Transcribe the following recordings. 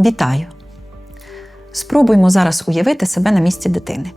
Вітаю! Спробуймо зараз уявити себе на місці дитини.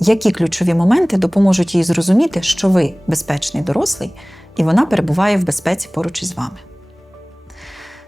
Які ключові моменти допоможуть їй зрозуміти, що ви безпечний дорослий, і вона перебуває в безпеці поруч із вами?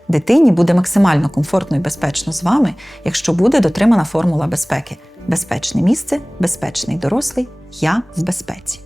Дитині буде максимально комфортно і безпечно з вами, якщо буде дотримана формула безпеки: безпечне місце, безпечний дорослий, я в безпеці.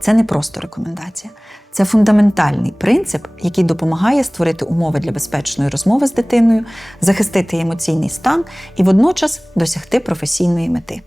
Це не просто рекомендація, це фундаментальний принцип, який допомагає створити умови для безпечної розмови з дитиною, захистити емоційний стан і водночас досягти професійної мети.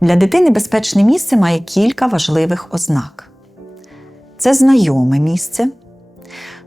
Для дитини безпечне місце має кілька важливих ознак: це знайоме місце.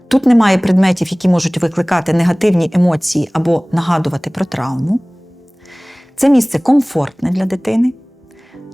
Тут немає предметів, які можуть викликати негативні емоції або нагадувати про травму. Це місце комфортне для дитини.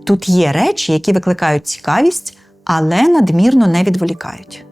Тут є речі, які викликають цікавість, але надмірно не відволікають.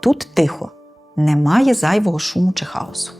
Тут тихо, немає зайвого шуму чи хаосу.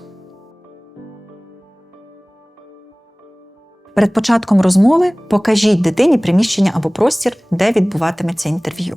Перед початком розмови покажіть дитині приміщення або простір, де відбуватиметься інтерв'ю.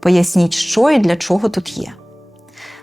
Поясніть, що і для чого тут є.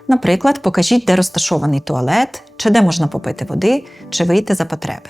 Наприклад, покажіть, де розташований туалет, чи де можна попити води, чи вийти за потреби.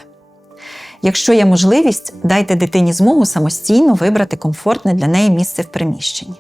Якщо є можливість, дайте дитині змогу самостійно вибрати комфортне для неї місце в приміщенні.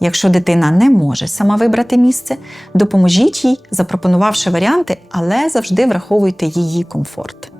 Якщо дитина не може сама вибрати місце, допоможіть їй, запропонувавши варіанти, але завжди враховуйте її комфорт.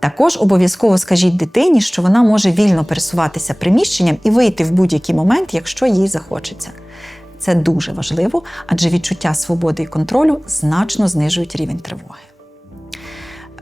Також обов'язково скажіть дитині, що вона може вільно пересуватися приміщенням і вийти в будь-який момент, якщо їй захочеться. Це дуже важливо, адже відчуття свободи і контролю значно знижують рівень тривоги.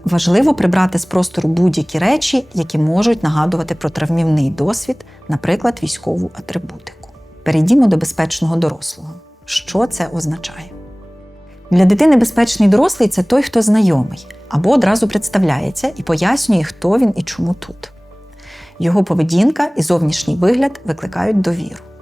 Важливо прибрати з простору будь-які речі, які можуть нагадувати про травмівний досвід, наприклад, військову атрибутику. Перейдімо до безпечного дорослого. Що це означає? Для дитини безпечний дорослий це той, хто знайомий, або одразу представляється і пояснює, хто він і чому тут. Його поведінка і зовнішній вигляд викликають довіру.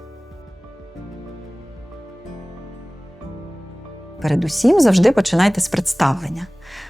Передусім завжди починайте з представлення.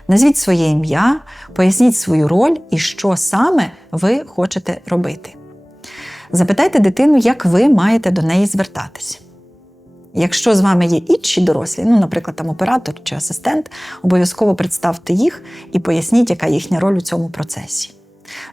Назвіть своє ім'я, поясніть свою роль і що саме ви хочете робити. Запитайте дитину, як ви маєте до неї звертатись. Якщо з вами є інші дорослі, ну, наприклад, там оператор чи асистент, обов'язково представте їх і поясніть, яка їхня роль у цьому процесі.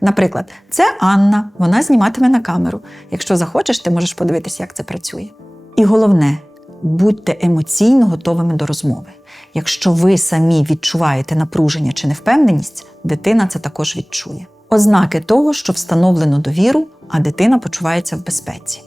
Наприклад, це Анна, вона зніматиме на камеру. Якщо захочеш, ти можеш подивитися, як це працює. І головне, будьте емоційно готовими до розмови. Якщо ви самі відчуваєте напруження чи невпевненість, дитина це також відчує. Ознаки того, що встановлено довіру, а дитина почувається в безпеці.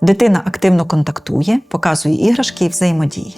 Дитина активно контактує, показує іграшки і взаємодіє.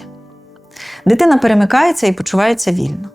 Дитина перемикається і почувається вільно.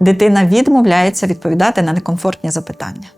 Дитина відмовляється відповідати на некомфортні запитання.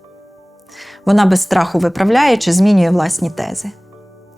Вона без страху виправляє чи змінює власні тези.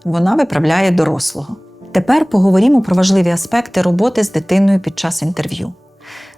Вона виправляє дорослого. Тепер поговоримо про важливі аспекти роботи з дитиною під час інтерв'ю.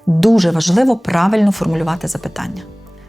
Дуже важливо правильно формулювати запитання.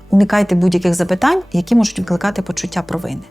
Уникайте будь-яких запитань, які можуть викликати почуття провини.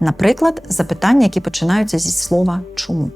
Наприклад, запитання, які починаються зі слова чому.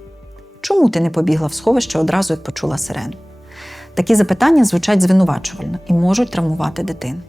Чому ти не побігла в сховище одразу, як почула сирену? Такі запитання звучать звинувачувально і можуть травмувати дитину.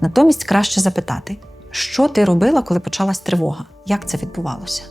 Натомість краще запитати, що ти робила, коли почалась тривога? Як це відбувалося?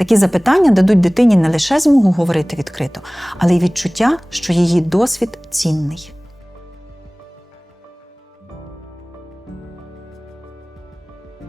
Такі запитання дадуть дитині не лише змогу говорити відкрито, але й відчуття, що її досвід цінний.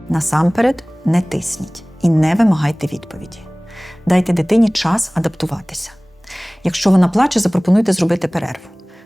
Насамперед не тисніть і не вимагайте відповіді. Дайте дитині час адаптуватися. Якщо вона плаче, запропонуйте зробити перерву.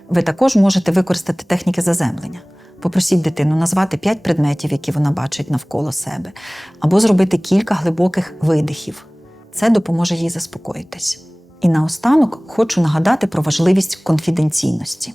Ви також можете використати техніки заземлення. Попросіть дитину назвати 5 предметів, які вона бачить навколо себе, або зробити кілька глибоких видихів. Це допоможе їй заспокоїтись. І наостанок хочу нагадати про важливість конфіденційності.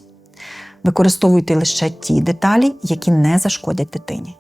Використовуйте лише ті деталі, які не зашкодять дитині.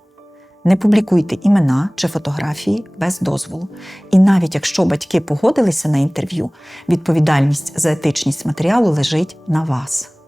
Не публікуйте імена чи фотографії без дозволу. І навіть якщо батьки погодилися на інтерв'ю, відповідальність за етичність матеріалу лежить на вас.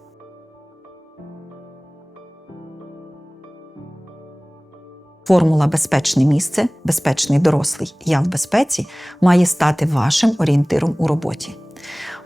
Формула безпечне місце, безпечний дорослий я в безпеці має стати вашим орієнтиром у роботі.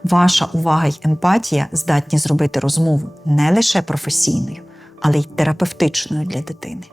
Ваша увага й емпатія здатні зробити розмову не лише професійною, але й терапевтичною для дитини.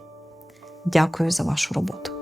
Дякую за вашу роботу.